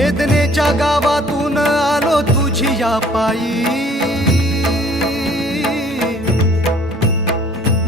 वेदनेच्या गावातून आलो तुझी या पायी.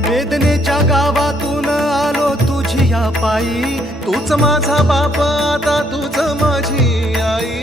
वेदनेच्या गावातून आलो तुझी या पायी. तूच माझा बापा आता तूच माझी आई.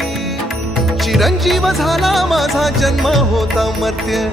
चिरंजीव झाला माझा जन्म होता मर्त्य.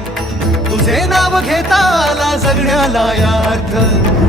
तुझे नाव घेता आला जगण्याला या अर्थ.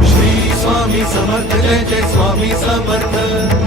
श्री स्वामी समर्थ जय जय स्वामी समर्थ.